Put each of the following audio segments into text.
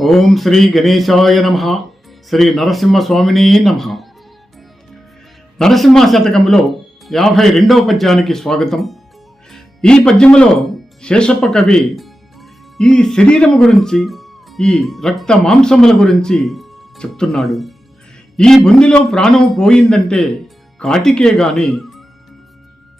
ఓం శ్రీ గణేశాయ నమ. శ్రీ నరసింహస్వామిని నమ. నరసింహ శతకంలో యాభై రెండవ పద్యానికి స్వాగతం. ఈ పద్యములో శేషప్ప కవి ఈ శరీరము గురించి ఈ రక్త మాంసముల గురించి చెప్తున్నాడు. ఈ బుందిలో ప్రాణం పోయిందంటే కాటికే గాని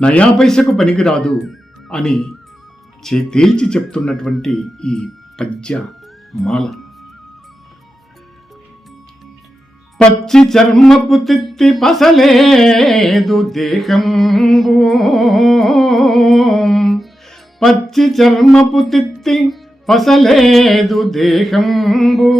నయా పైసకు పనికిరాదు అని చే తేల్చి చెప్తున్నటువంటి ఈ పద్య మాల పచ్చి చర్మపు తిత్తి పసలేదు దేహంబు. పచ్చి చర్మపు తిత్తి పసలేదు దేహంబు.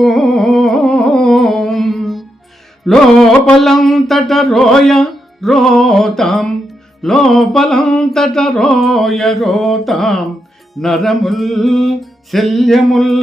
లోపలంతట రోయ రోతాం లోపలంతట రోయ రోతాం నరముల్ శల్యముల్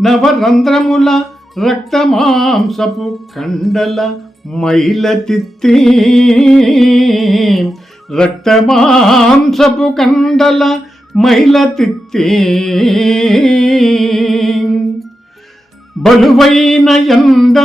నవరంధ్రముల రక్తమాంసపు కండల మైలతిత్తి రక్తమాంసపు కండల మైలతిత్తి బలువైన ఎండ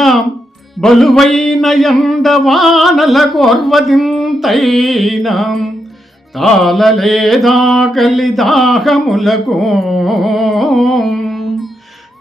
బలువైన ఎండ వానల కోర్వదింతైన తాళలేదాకలి దాహములకు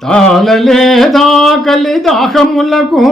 తాళలేదాకలి దాహములకు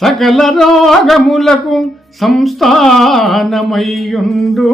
సకల రోగములకు సంస్థానమయ్యుండు.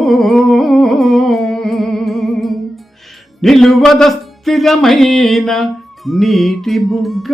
నిలువద స్థిరమైన నీటి బుగ్గ.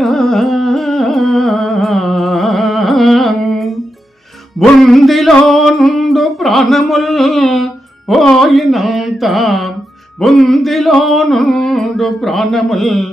బుందిలో నుండు ప్రాణముల్ పోయినంత బుందిలో నుండు ప్రాణముల్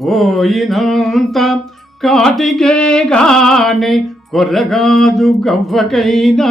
పోయినంత కాటికే గాని కొరగాదు గవ్వకైనా.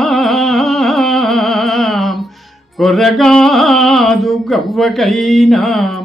కొరగాదు గవ్వకైనా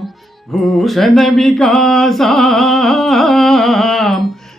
భూషణ వికాస.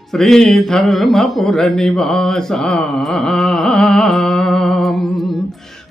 శ్రీధర్మపుర నివాస.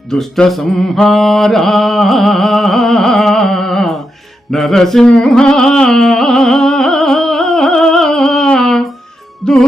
దుష్ట సంహారా. నరసింహా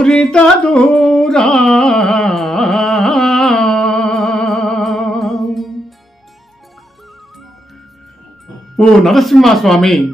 దురిత దూరా ఓ నరసింహస్వామి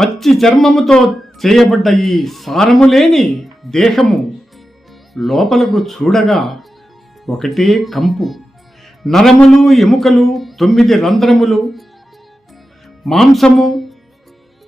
పచ్చి చర్మముతో చేయబడ్డ ఈ సారము లేని దేహము లోపలకు చూడగా ఒకటే కంపు. నరములు ఎముకలు తొమ్మిది రంధ్రములు. మాంసము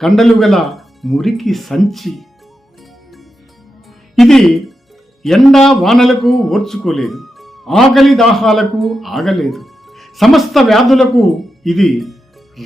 కండలు గల మురికి సంచి. ఇది ఎండ వానలకు ఓర్చుకోలేదు ఆకలి దాహాలకు ఆగలేదు. సమస్త వ్యాధులకు ఇది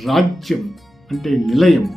రాజ్యం అంటే నిలయం.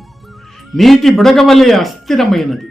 నీటి బుడగవలే అస్థిరమైనది.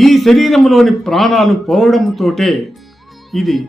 ఈ శరీరంలోని ప్రాణాలు పోవడంతోటే ఇది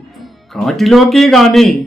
కాటిలోకే గాని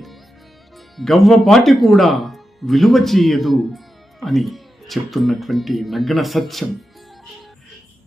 గవ్వపాటి కూడా విలువ చేయదు అని చెప్తున్నటువంటి నగ్న సత్యం.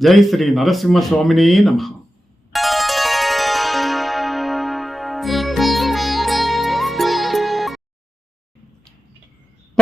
జై శ్రీ నరసింహస్వామిని నమః.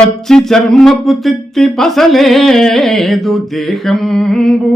పచ్చి చర్మపు తిత్తి పసలేదు దేహంబు.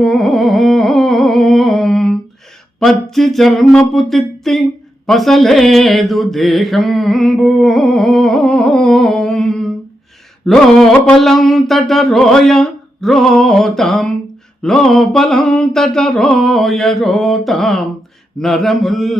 పచ్చి చర్మపు తిత్తి పసలేదు దేహంబు. లోపలంతట రోయ రోతాం లోపలంతట రోయ రోతాం నరముల్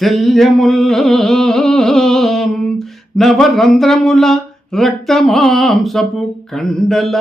శల్యముల్ నవరంధ్రముల రక్తమాంసపు కండల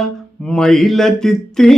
మైలతిత్తి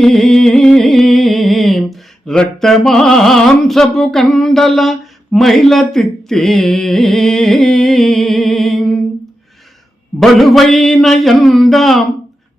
రక్తమాంసపు కండల మైలతిత్తి బలువైన ఎండ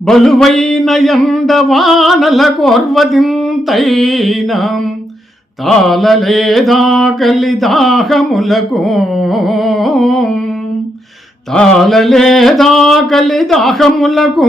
బలువైన ఎండ వానల కోర్వదింతైన తాళలేదాకలి దాహములకు తాళలేదాకలి దాహములకు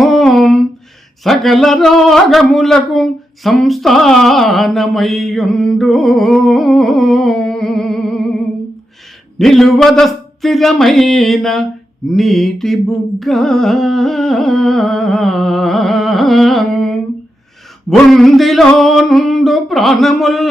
సకల రోగములకు సంస్థానమయ్యుండు. నిలువద స్థిరమైన నీటి బుగ్గ బుందిలో నుండు ప్రాణముల్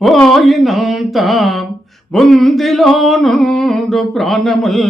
పోయినంత బుందిలో నుండు ప్రాణముల్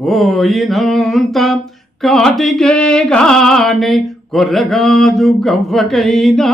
పోయినంత కాటికే గాని కొరగాదు గవ్వకైనా.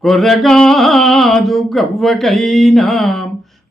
కొరగాదు గవ్వకైనా.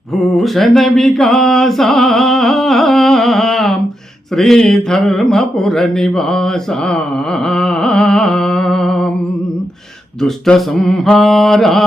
భూషణ వికాస. శ్రీధర్మపుర నివాస. దుష్ట సంహారా.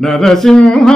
నరసింహ.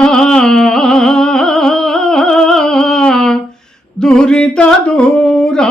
దురిత దూరా.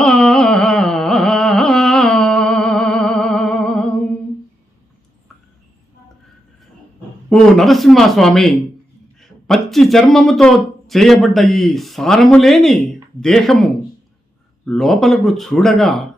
ఓ నరసింహస్వామి పచ్చి చర్మముతో చేయబడ్డ ఈ సారము లేని దేహము లోపలకు చూడగా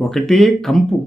ఒకటే కంపు.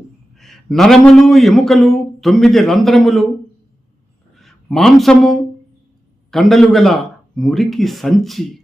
నరములు ఎముకలు తొమ్మిది రంధ్రములు మాంసము కండలు గల మురికి సంచి.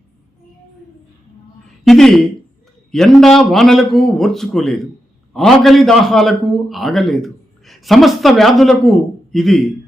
ఇది ఎండ వానలకు ఓర్చుకోలేదు ఆకలి దాహాలకు ఆగలేదు. సమస్త వ్యాధులకు ఇది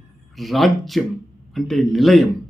రాజ్యం అంటే నిలయం.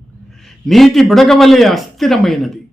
నీటి బుడగవలే అస్థిరమైనది.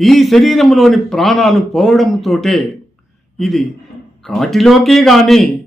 ఈ శరీరంలోని ప్రాణాలు పోవడంతోటే ఇది కాటిలోకే గాని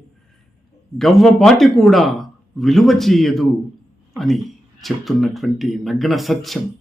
గవ్వపాటి కూడా విలువ చేయదు అని చెప్తున్నటువంటి నగ్న సత్యం.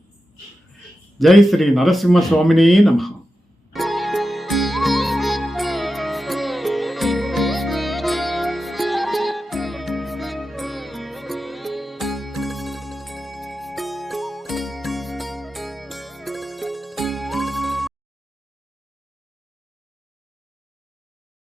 జై శ్రీ నరసింహస్వామిని నమః.